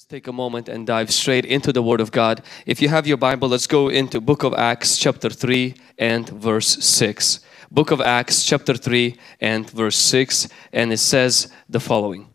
Let's take a moment and dive straight into the Word of God. If you have your Bible, let's go into Book of Acts, chapter 3 and verse 6. Book of Acts, chapter 3 and verse 6, and it says the following.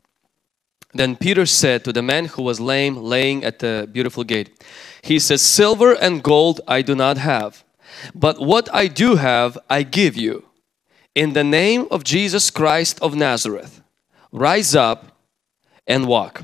Then Peter said to the man who was lame, laying at the beautiful gate, He says, Silver and gold I do not have, but what I do have I give you. In the name of Jesus Christ of Nazareth, rise up and walk.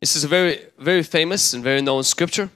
This is a very, very famous and very known scripture.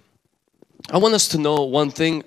I want us to know one thing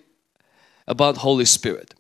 about Holy Spirit.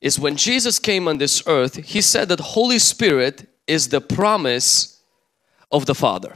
Is when Jesus came on this earth, He said that Holy Spirit is the promise of the Father.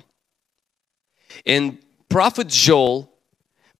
In Prophet Joel,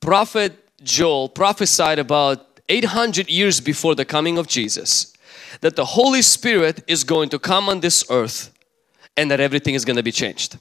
Prophet Joel prophesied about 800 years before the coming of Jesus that the Holy Spirit is going to come on this earth and that everything is going to be changed.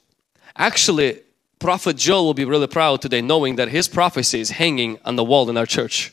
Actually, Prophet Joel will be really proud today knowing that his prophecy is hanging on the wall in our church.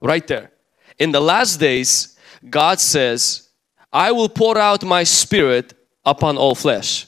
Right there. In the last days, God says, I will pour out my spirit upon all flesh.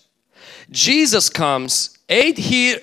Jesus comes eight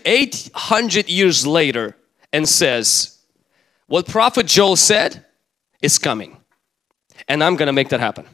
800 years later and says, what prophet Joel said is coming. And I'm going to make that happen.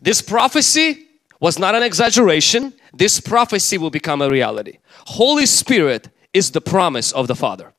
This prophecy was not an exaggeration. This prophecy will become a reality. Holy Spirit is the promise of the Father.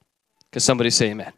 Can somebody say amen?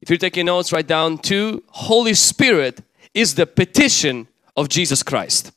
If you're taking notes, write down two. Holy Spirit is the petition of Jesus Christ.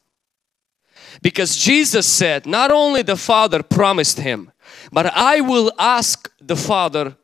Because Jesus said, not only the Father promised him, but I will ask the Father,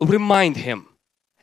remind him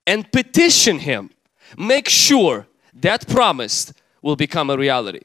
and petition him. Make sure that promise will become a reality.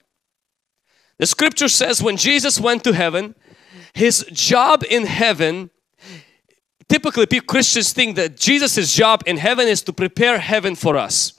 The scripture says when Jesus went to heaven, his job in heaven, typically Christians think that Jesus' job in heaven is to prepare heaven for us.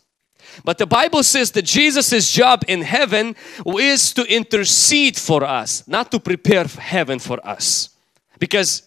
But the Bible says that Jesus' job in heaven is to intercede for us, not to prepare heaven for us. Because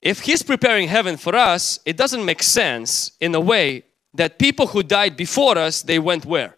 if He's preparing heaven for us, it doesn't make sense in a way that people who died before us, they went where?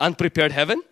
Unprepared heaven?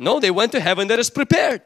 No, they went to heaven that is prepared.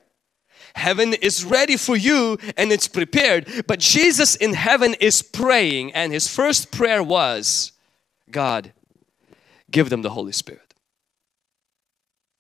Heaven is ready for you and it's prepared. But Jesus in heaven is praying and his first prayer was, God, give them the Holy Spirit.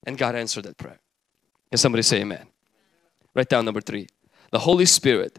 And God answered that prayer. Can somebody say amen? Write down number three. The Holy Spirit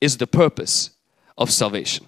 is the purpose of salvation.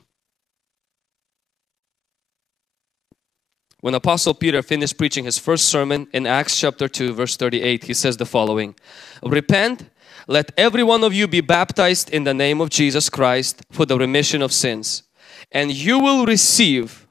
When Apostle Peter finished preaching his first sermon in Acts chapter 2 verse 38, he says the following, Repent, let every one of you be baptized in the name of Jesus Christ for the remission of sins, and you will receive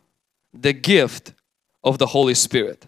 the gift of the Holy Spirit.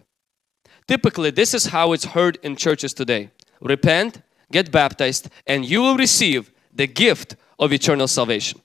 Typically, this is how it's heard in churches today. Repent, get baptized, and you will receive the gift of eternal salvation.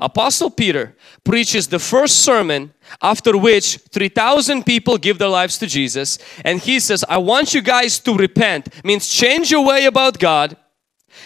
Apostle Peter preaches the first sermon after which 3,000 people give their lives to Jesus and he says, I want you guys to repent. Means change your way about God.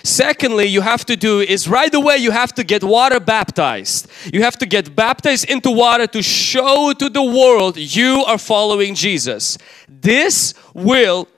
Secondly, you have to do is right away you have to get water baptized. You have to get baptized into water to show to the world you are following Jesus. This will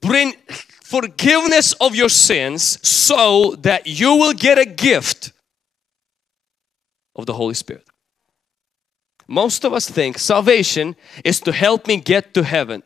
bring forgiveness of your sins so that you will get a gift of the Holy Spirit. Most of us think salvation is to help me get to heaven.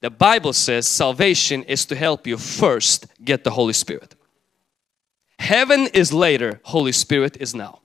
The Bible says salvation is to help you first get the Holy Spirit. Heaven is later, Holy Spirit is now.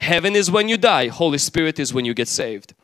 Heaven is when you die, Holy Spirit is when you get saved.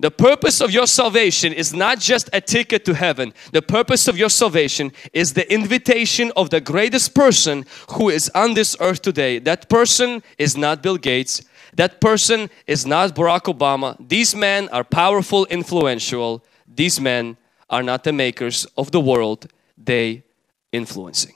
The purpose of your salvation is not just a ticket to heaven. The purpose of your salvation is the invitation of the greatest person who is on this earth today. That person is not Bill Gates. That person is not Barack Obama. These men are powerful, influential. These men are not the makers of the world. They influencing.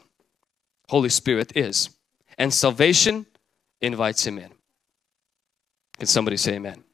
Holy Spirit is. And salvation invites him in. Can somebody say amen?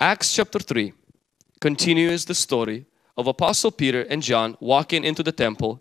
Acts chapter 3 continues the story of Apostle Peter and John walking into the temple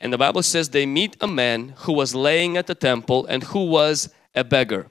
and the Bible says they meet a man who was laying at the temple and who was a beggar.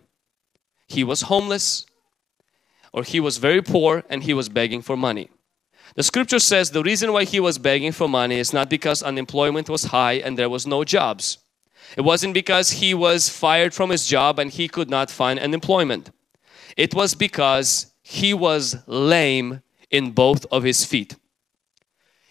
He was homeless or he was very poor and he was begging for money. The scripture says the reason why he was begging for money is not because unemployment was high and there was no jobs. It wasn't because he was fired from his job and he could not find an employment. It was because he was lame in both of his feet.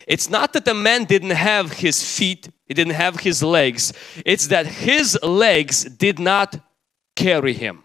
It's not that the man didn't have his feet, he didn't have his legs. It's that his legs did not carry him.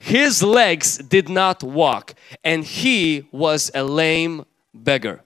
His legs did not walk and he was a lame beggar.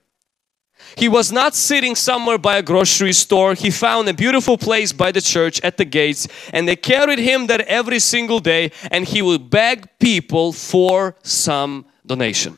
He was not sitting somewhere by a grocery store. He found a beautiful place by the church at the gates and they carried him there every single day and he would beg people for some donation.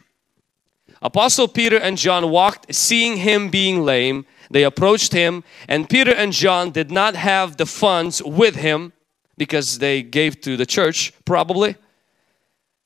Apostle Peter and John walked seeing him being lame. They approached him and Peter and John did not have the funds with him because they gave to the church probably.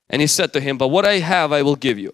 And he said to him, but what I have I will give you.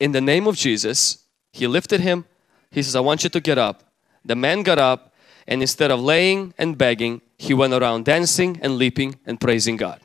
In the name of Jesus, he lifted him. He says, I want you to get up. The man got up and instead of laying and begging, he went around dancing and leaping and praising God.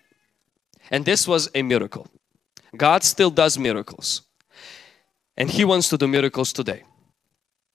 And this was a miracle. God still does miracles. And He wants to do miracles today.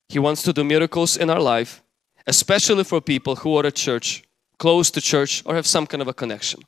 He wants to do miracles in our life, especially for people who are at church, close to church, or have some kind of a connection.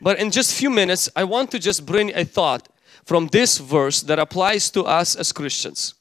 But in just a few minutes, I want to just bring a thought from this verse that applies to us as Christians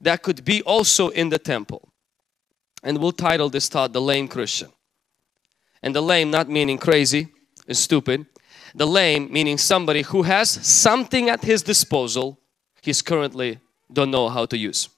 that could be also in the temple. And we'll title this thought The Lame Christian. And the lame not meaning crazy, is stupid. The lame meaning somebody who has something at his disposal he's currently don't know how to use.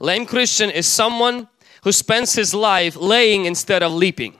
Lame Christian is someone who spends his life laying instead of leaping,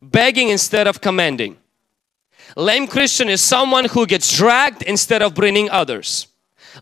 begging instead of commanding. Lame Christian is someone who gets dragged instead of bringing others.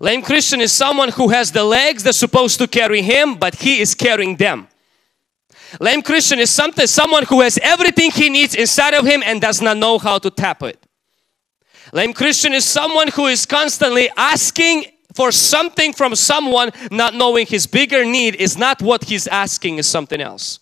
Lame Christian is someone who has the legs that's supposed to carry him, but he is carrying them. Lame Christian is something, someone who has everything he needs inside of him and does not know how to tap it. Lame Christian is someone who is constantly asking for something from someone not knowing his bigger need is not what he's asking is something else.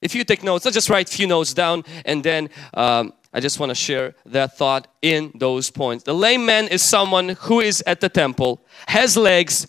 If you take notes, let's just write a few notes down and then um, I just want to share that thought in those points. The lame man is someone who is at the temple, has legs,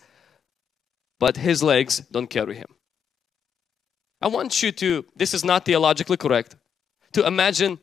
but his legs don't carry him. I want you to, this is not theologically correct, to imagine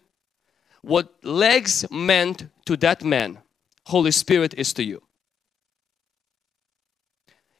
what legs meant to that man, Holy Spirit is to you.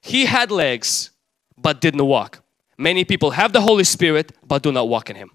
He had legs but didn't walk. Many people have the Holy Spirit but do not walk in Him.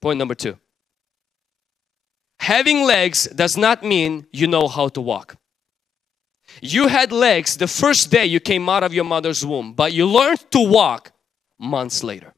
Point number two. Having legs does not mean you know how to walk. You had legs the first day you came out of your mother's womb, but you learned to walk months later.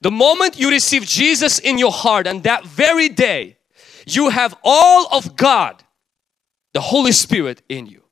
The moment you receive Jesus in your heart and that very day, you have all of God, the Holy Spirit in you.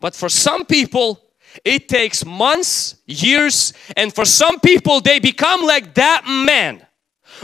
But for some people, it takes months, years, and for some people, they become like that man,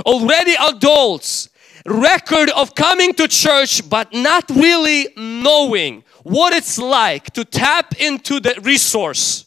already adults, record of coming to church, but not really knowing what it's like to tap into the resource,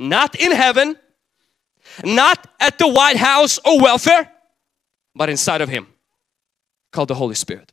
not in heaven, not at the White House or welfare, but inside of Him, called the Holy Spirit.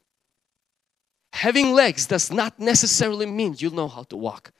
Having legs does not necessarily mean you know how to walk.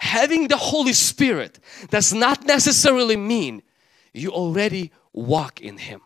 Having the Holy Spirit does not necessarily mean you already walk in Him.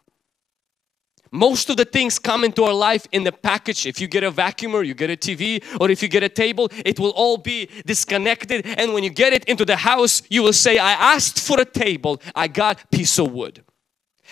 Most of the things come into our life in the package. If you get a vacuumer, you get a TV, or if you get a table, it will all be disconnected. And when you get it into the house, you will say, I asked for a table, I got a piece of wood.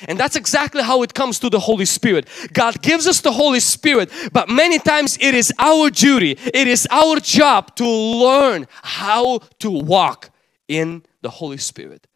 And that's exactly how it comes to the Holy Spirit. God gives us the Holy Spirit, but many times it is our duty, it is our job to learn how to walk in the Holy Spirit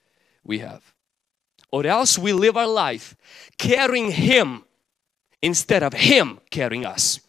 we have. Or else we live our life carrying Him instead of Him carrying us.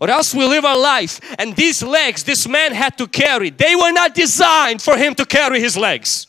Or else we live our life and these legs this man had to carry, they were not designed for him to carry his legs.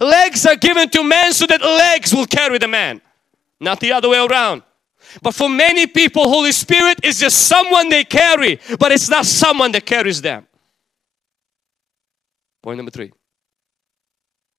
Legs are given to man so that legs will carry the man, not the other way around. But for many people, Holy Spirit is just someone they carry, but it's not someone that carries them. Point number three.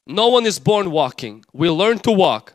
No one is born walking. We learn to walk,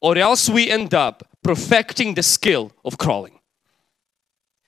or else we end up perfecting the skill of crawling.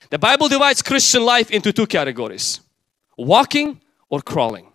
The Bible divides Christian life into two categories walking or crawling.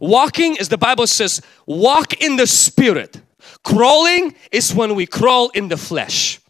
Walking is the Bible says, walk in the spirit. Crawling is when we crawl in the flesh.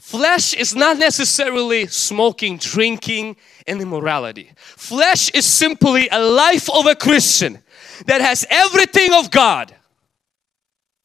Flesh is not necessarily smoking, drinking, and immorality. Flesh is simply a life of a Christian that has everything of God,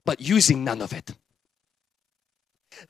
but using none of it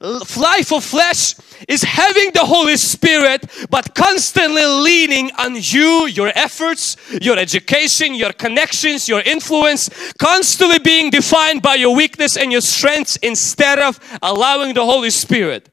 life of flesh is having the Holy Spirit but constantly leaning on you, your efforts, your education, your connections, your influence, constantly being defined by your weakness and your strengths instead of allowing the Holy Spirit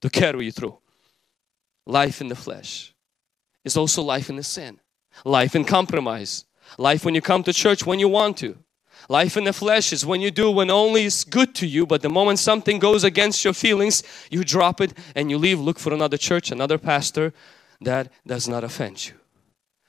to carry you through. Life in the flesh is also life in the sin, life in compromise, life when you come to church when you want to, Life in the flesh is when you do when only is good to you, but the moment something goes against your feelings, you drop it and you leave, look for another church, another pastor that does not offend you.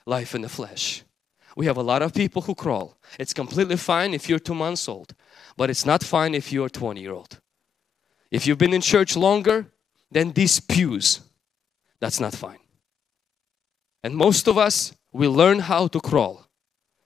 Life in the flesh. We have a lot of people who crawl. It's completely fine if you're two months old, but it's not fine if you're 20 year old. If you've been in church longer than these pews, that's not fine. And most of us, we learn how to crawl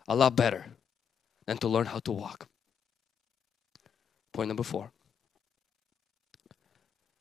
a lot better and to learn how to walk. Point number four.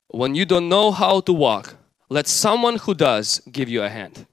When you don't know how to walk, let someone who does give you a hand.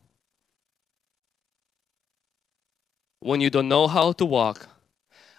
When you don't know how to walk,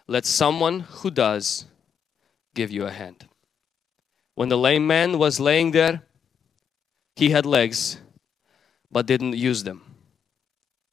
let someone who does give you a hand. When the lame man was laying there, he had legs but didn't use them.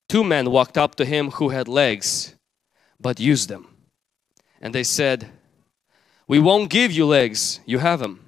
Two men walked up to him who had legs but use them. And they said, We won't give you legs, you have them.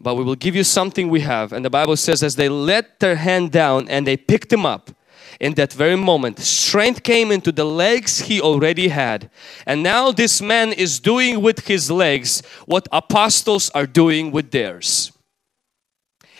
But we will give you something we have. And the Bible says, as they let their hand down and they picked him up, in that very moment, strength came into the legs he already had. And now this man is doing with his legs what apostles are doing with theirs.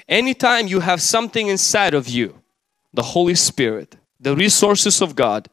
Anytime you have something inside of you, the Holy Spirit, the resources of God,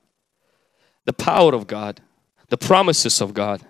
the power of God, the promises of God,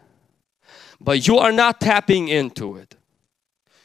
but you are not tapping into it.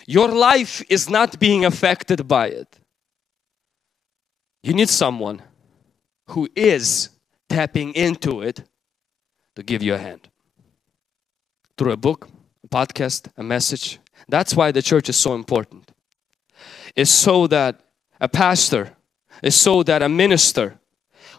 Your life is not being affected by it. You need someone who is tapping into it to give you a hand. Through a book, a podcast, a message. That's why the church is so important. It's so that a pastor, it's so that a minister,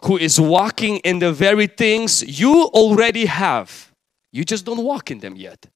who is walking in the very things you already have. You just don't walk in them yet.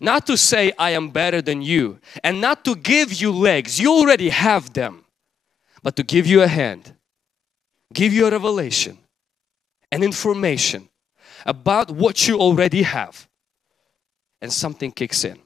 Not to say I am better than you and not to give you legs, you already have them, but to give you a hand, give you a revelation, an information about what you already have. And something kicks in,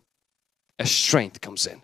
a strength comes in,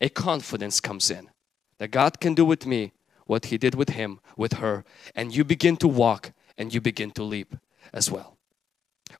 a confidence comes in that God can do with me what he did with him, with her, and you begin to walk and you begin to leap as well.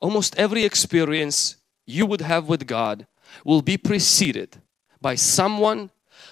Almost every experience you would have with God will be preceded by someone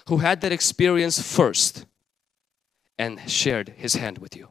who had that experience first and shared his hand with you.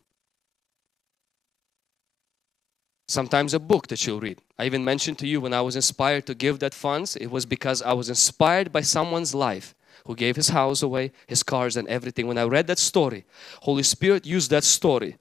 Sometimes a book that you'll read. I even mentioned to you when I was inspired to give that funds, it was because I was inspired by someone's life who gave his house away, his cars and everything. When I read that story, Holy Spirit used that story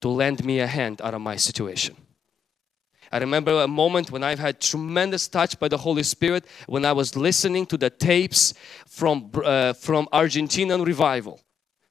to lend me a hand out of my situation. I remember a moment when I've had tremendous touch by the Holy Spirit when I was listening to the tapes from, uh, from Argentinian revival.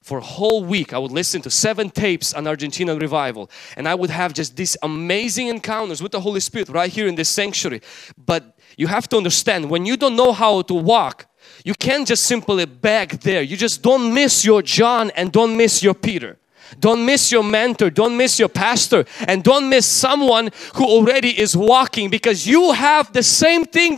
For a whole week, I would listen to seven tapes on Argentinian revival, and I would have just these amazing encounters with the Holy Spirit right here in this sanctuary. But you have to understand when you don't know how to walk, you can't just simply beg there. You just don't miss your John and don't miss your Peter. Don't miss your mentor, don't miss your pastor, and don't miss someone who already is walking because you have the same thing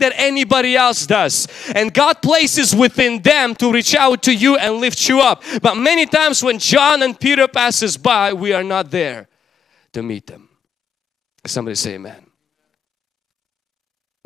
that anybody else does. And God places within them to reach out to you and lift you up. But many times when John and Peter passes by, we are not there to meet them. Somebody say amen.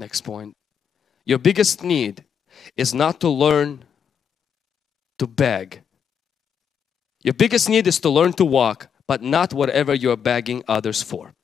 Next point. Your biggest need is not to learn to beg. Your biggest need is to learn to walk, but not whatever you're begging others for.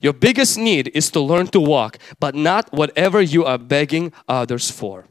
Your biggest need is to learn to walk, but not whatever you are begging others for.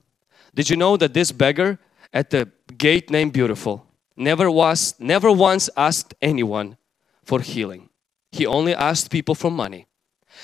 Did you know that this beggar at the gate named Beautiful never was, never once asked anyone for healing. He only asked people for money.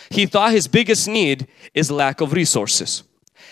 He thought his biggest need is lack of resources.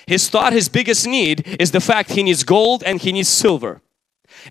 His thought his biggest need is the fact he needs gold and he needs silver.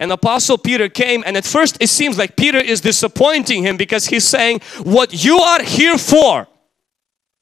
And Apostle Peter came and at first it seems like Peter is disappointing him because he's saying, what you are here for,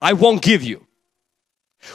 I won't give you.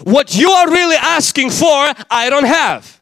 What you are really asking for, I don't have.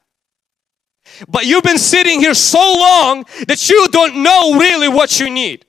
But you've been sitting here so long that you don't know really what you need.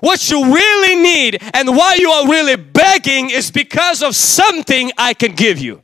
What you really need and why you are really begging is because of something I can give you.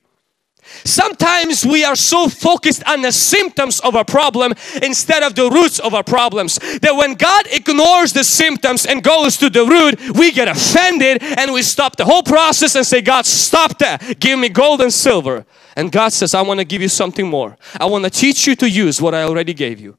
Sometimes we are so focused on the symptoms of a problem instead of the roots of our problems that when God ignores the symptoms and goes to the root, we get offended and we stop the whole process and say, God, stop that. Give me gold and silver. And God says, I want to give you something more. I want to teach you to use what I already gave you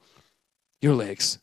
your legs.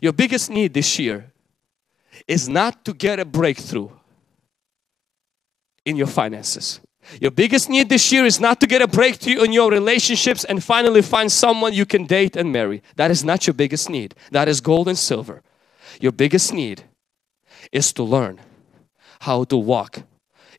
Your biggest need this year is not to get a breakthrough in your finances. Your biggest need this year is not to get a breakthrough in your relationships and finally find someone you can date and marry. That is not your biggest need. That is gold and silver. Your biggest need is to learn how to walk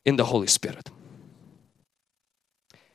in the Holy Spirit.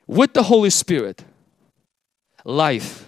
With the Holy Spirit, life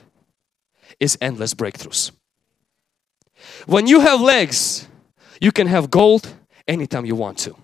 is endless breakthroughs. When you have legs, you can have gold anytime you want to.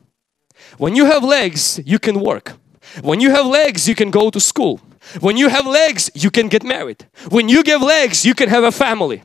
When you have legs, you can work. When you have legs, you can go to school. When you have legs, you can get married. When you give legs, you can have a family.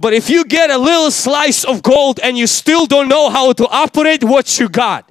But if you get a little slice of gold and you still don't know how to operate what you got,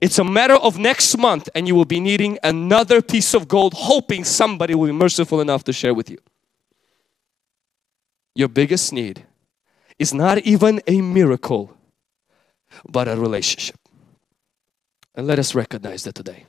it's a matter of next month and you will be needing another piece of gold hoping somebody will be merciful enough to share with you. Your biggest need is not even a miracle, but a relationship. And let us recognize that today.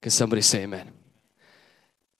Can somebody say amen?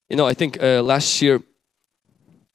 You know, I think uh, last year,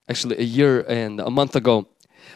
actually a year and a month ago,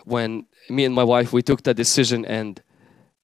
when me and my wife, we took that decision and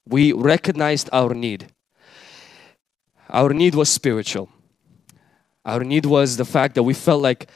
we recognized our need. Our need was spiritual. Our need was the fact that we felt like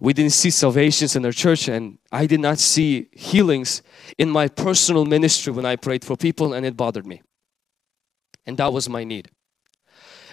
we didn't see salvations in our church and I did not see healings in my personal ministry when I prayed for people and it bothered me. And that was my need.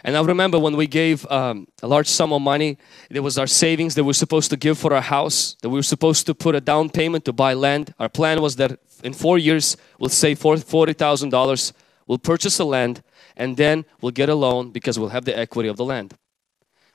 And I remember when we gave um, a large sum of money, it was our savings that we were supposed to give for our house, that we were supposed to put a down payment to buy land. Our plan was that in four years, we'll save $40,000, we'll purchase the land, and then we'll get a loan because we'll have the equity of the land.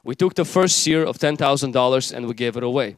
We took the first year of $10,000 and we gave it away.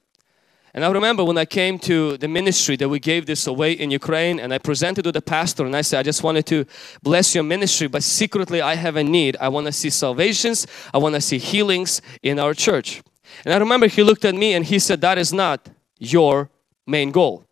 And I remember when I came to the ministry that we gave this away in Ukraine and I presented to the pastor and I said, I just wanted to bless your ministry, but secretly I have a need. I want to see salvations. I want to see healings in our church. And I remember he looked at me and he said, that is not your main goal.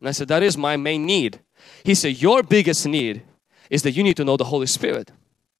And I said, that is my main need. He said, your biggest need is that you need to know the Holy Spirit.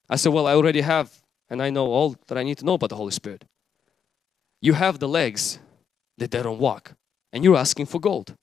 I said, well, I already have and I know all that I need to know about the Holy Spirit. You have the legs that they don't walk and you're asking for gold.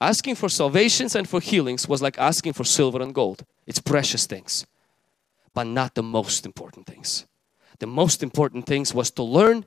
Asking for salvations and for healings was like asking for silver and gold. It's precious things, but not the most important things. The most important things was to learn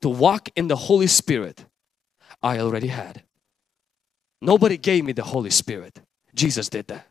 to walk in the Holy Spirit I already had. Nobody gave me the Holy Spirit. Jesus did that.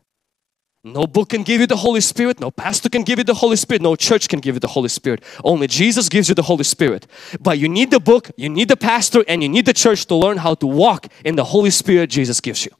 No book can give you the Holy Spirit. No pastor can give you the Holy Spirit. No church can give you the Holy Spirit. Only Jesus gives you the Holy Spirit. But you need the book, you need the pastor, and you need the church to learn how to walk in the Holy Spirit Jesus gives you.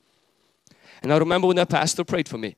And I remember when that pastor prayed for me.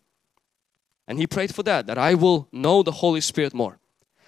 And he prayed for that, that I will know the Holy Spirit more.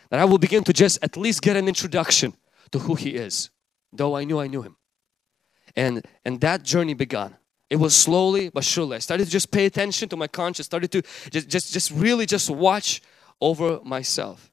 That I will begin to just at least get an introduction to who He is. Though I knew I knew Him. And, and that journey began. It was slowly but surely. I started to just pay attention to my conscience, started to just, just, just really just watch over myself.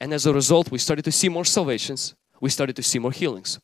And as a result, we started to see more salvations. We started to see more healings.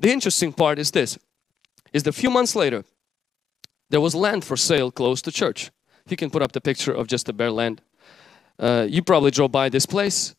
The interesting part is this, is that a few months later, there was land for sale close to church. You can put up the picture of just the bare land. Uh, you probably drove by this place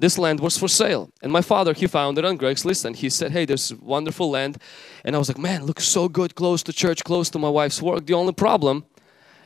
this land was for sale. And my father, he found it on Craigslist and he said, hey, there's wonderful land. And I was like, man, looks so good, close to church, close to my wife's work. The only problem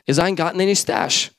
is I ain't gotten any stash.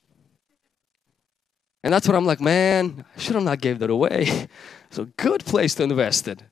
And that's what I'm like, man, I should have not gave that away. so good place to invest it.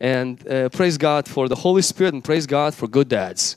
And uh, praise God for the Holy Spirit and praise God for good dads.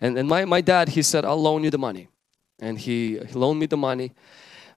And, and my, my dad, he said, I'll loan you the money. and he, he loaned me the money.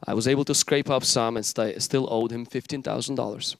I was able to scrape up some and st- still owed him $15,000.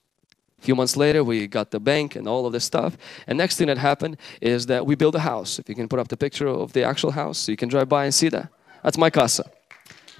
A few months later, we got the bank and all of this stuff. And next thing that happened is that we built a house. If you can put up the picture of the actual house, so you can drive by and see that. That's my casa.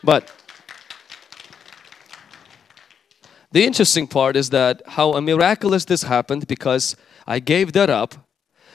But the interesting part is that how miraculous this happened because I gave that up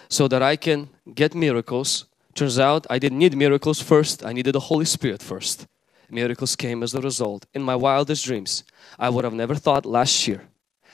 so that I can get miracles. Turns out I didn't need miracles first, I needed the Holy Spirit first. Miracles came as a result. In my wildest dreams, I would have never thought last year,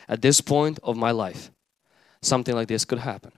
at this point of my life, something like this could happen.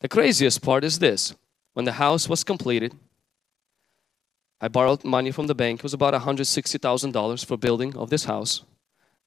The craziest part is this when the house was completed, I borrowed money from the bank. It was about $160,000 for building of this house.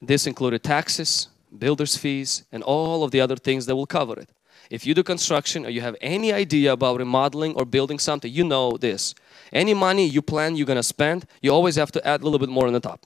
This included taxes, builder's fees, and all of the other things that will cover it. If you do construction or you have any idea about remodeling or building something, you know this. Any money you plan you're going to spend, you always have to add a little bit more on the top.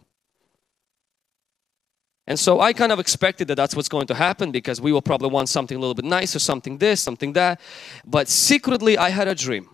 And so I kind of expected that that's what's going to happen because we will probably want something a little bit nicer, something this, something that. But secretly, I had a dream.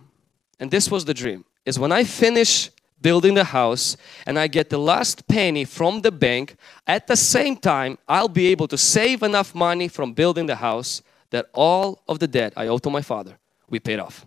And this was the dream is when I finish building the house and I get the last penny from the bank, at the same time, I'll be able to save enough money from building the house that all of the debt I owe to my father, we paid off.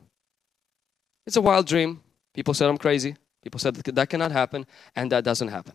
It's a wild dream. People said I'm crazy. People said that cannot happen, and that doesn't happen.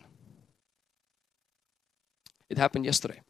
It happened yesterday.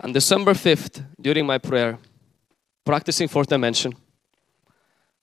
On December 5th, during my prayer, practicing fourth dimension,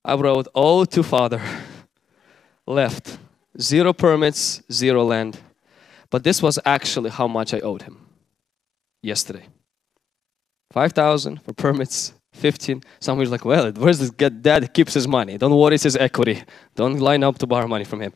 I wrote, Oh, to Father, left, zero permits, zero land. But this was actually how much I owed him yesterday. 5,000 for permits, 15. Somebody's like, well, where's this get dad keeps his money? Don't worry, it's his equity. Don't line up to borrow money from him.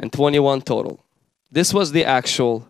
And 21 total. This was the actual,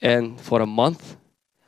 and for a month,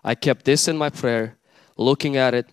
I kept this in my prayer, looking at it,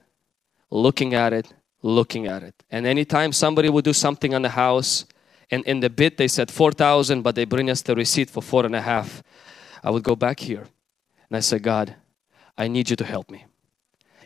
looking at it, looking at it. And anytime somebody would do something on the house, and in the bid they said 4,000, but they bring us the receipt for four and a half, I would go back here and I said, God, I need you to help me.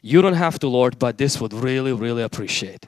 You don't have to, Lord, but this would really, really appreciate.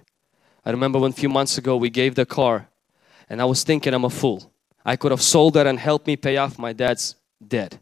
I remember when a few months ago we gave the car and I was thinking I'm a fool. I could have sold that and helped me pay off my dad's debt.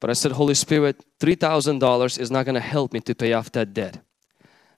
But I said, Holy Spirit, $3,000 is not going to help me to pay off that debt.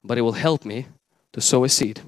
But it will help me to sow a seed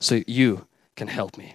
so you can help me.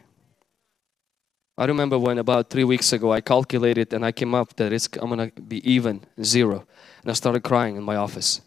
I remember when about three weeks ago I calculated and I came up that it's, I'm going to be even, zero. And I started crying in my office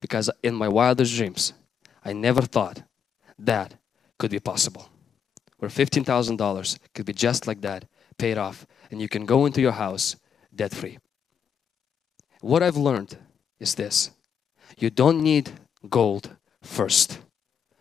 because in my wildest dreams, I never thought that could be possible. Where $15,000 could be just like that, paid off, and you can go into your house debt free. What I've learned is this you don't need gold first,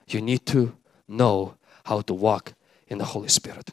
you need to know how to walk in the Holy Spirit.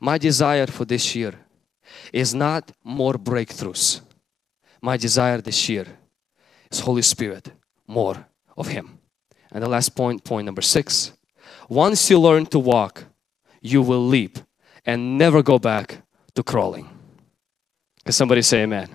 My desire for this year is not more breakthroughs. My desire this year is Holy Spirit, more of Him. And the last point, point number six once you learn to walk, you will leap and never go back to crawling. Can somebody say amen?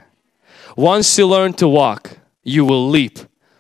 Once you learn to walk, you will leap,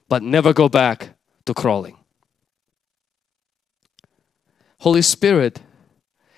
but never go back to crawling. Holy Spirit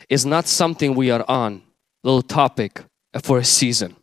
is not something we are on, little topic for a season.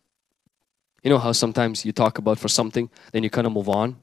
You know how sometimes you talk about for something, then you kind of move on?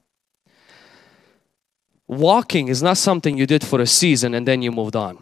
Walking is not something you did for a season and then you moved on.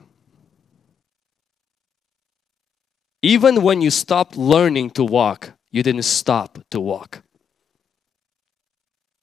Even when you stopped learning to walk, you didn't stop to walk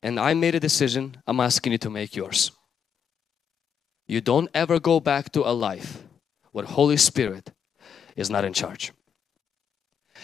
and I made a decision, I'm asking you to make yours. You don't ever go back to a life where Holy Spirit is not in charge.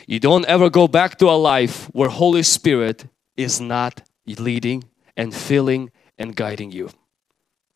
You don't ever go back to a life where Holy Spirit is not leading and filling and guiding you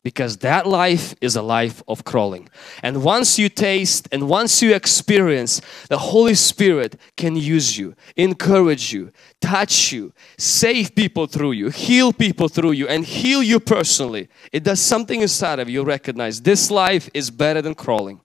because that life is a life of crawling. And once you taste and once you experience, the Holy Spirit can use you, encourage you, touch you, save people through you, heal people through you, and heal you personally. It does something inside of you. Recognize this life is better than crawling.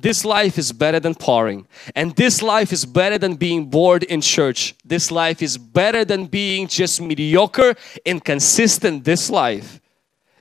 This life is better than pouring. And this life is better than being bored in church. This life is better than being just mediocre, inconsistent. This life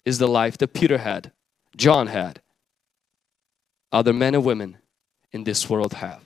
is the life that Peter had, John had, other men and women in this world have.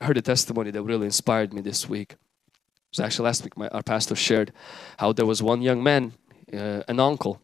I heard a testimony that really inspired me this week. It was actually last week, my, our pastor shared how there was one young man, uh, an uncle,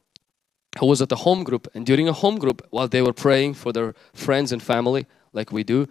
who was at the home group. And during a home group, while they were praying for their friends and family, like we do,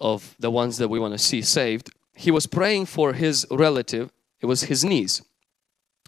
of the ones that we want to see saved, he was praying for his relative. It was his niece.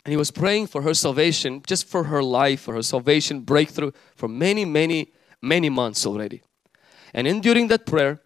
And he was praying for her salvation, just for her life, for her salvation, breakthrough, for many, many, many months already. And in during that prayer,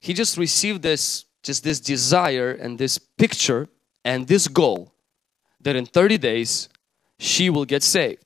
he just received this, just this desire and this picture and this goal that in 30 days she will get saved.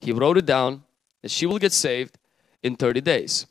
He wrote it down that she will get saved in 30 days.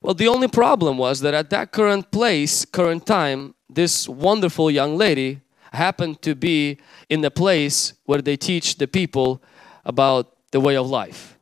Well, the only problem was that at that current place, current time, this wonderful young lady happened to be in the place where they teach the people about the way of life.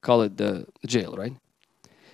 Call it the jail, right?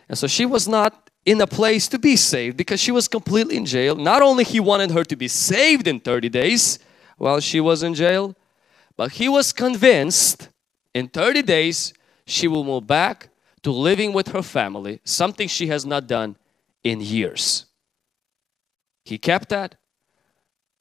And so she was not in a place to be saved because she was completely in jail. Not only he wanted her to be saved in 30 days while she was in jail, but he was convinced in 30 days she will move back to living with her family, something she has not done in years. He kept that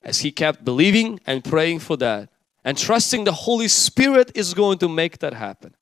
as he kept believing and praying for that and trusting the Holy Spirit is going to make that happen.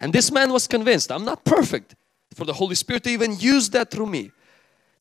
And this man was convinced, I'm not perfect for the Holy Spirit to even use that through me.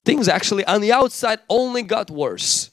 Things actually on the outside only got worse.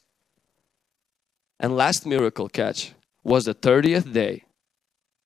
And last miracle catch was the 30th day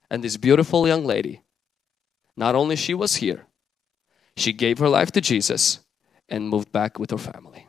and this beautiful young lady not only she was here, she gave her life to Jesus and moved back with her family.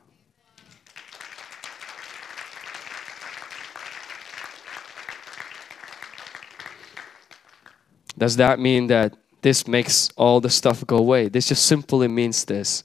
Does that mean that this makes all the stuff go away? This just simply means this.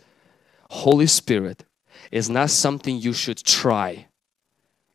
Holy Spirit is not something you should try.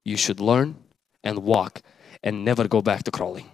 You should learn and walk and never go back to crawling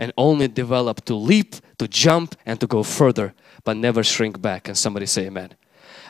and only develop to leap, to jump, and to go further, but never shrink back. And somebody say amen.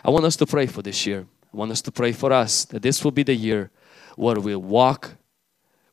I want us to pray for this year. I want us to pray for us that this will be the year where we walk,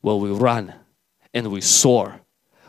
where we run, and we soar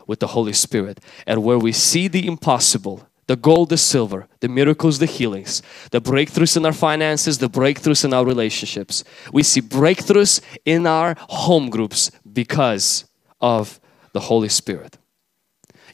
with the Holy Spirit, and where we see the impossible the gold, the silver, the miracles, the healings, the breakthroughs in our finances, the breakthroughs in our relationships. We see breakthroughs in our home groups because of the Holy Spirit.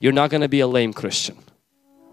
You're not going to be a lame Christian.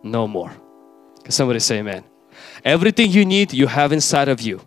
No more. Can somebody say amen? Everything you need, you have inside of you.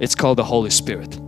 It's called the Holy Spirit.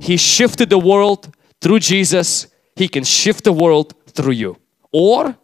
He shifted the world through Jesus. He can shift the world through you. Or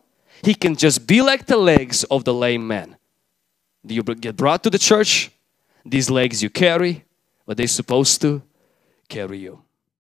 He can just be like the legs of the lame man. You get brought to the church, these legs you carry, but they're supposed to carry you.